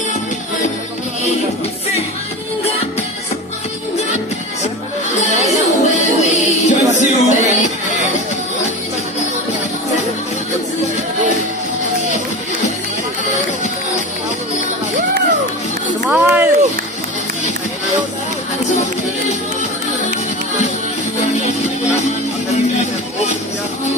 Just you.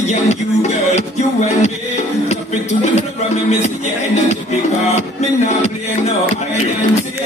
and you, girl, you and me. Drop it to the floor and me see your energy because me not play no hide and seek.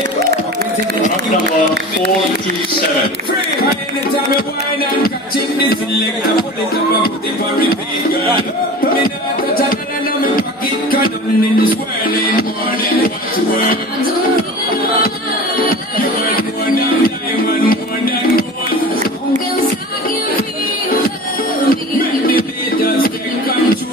Round number 427. Free, anytime I whine and catch this leg, I pull it up and put it for repeat, girl. Me not touch another, me pocket, cause nothing in this world ain't more what's worth.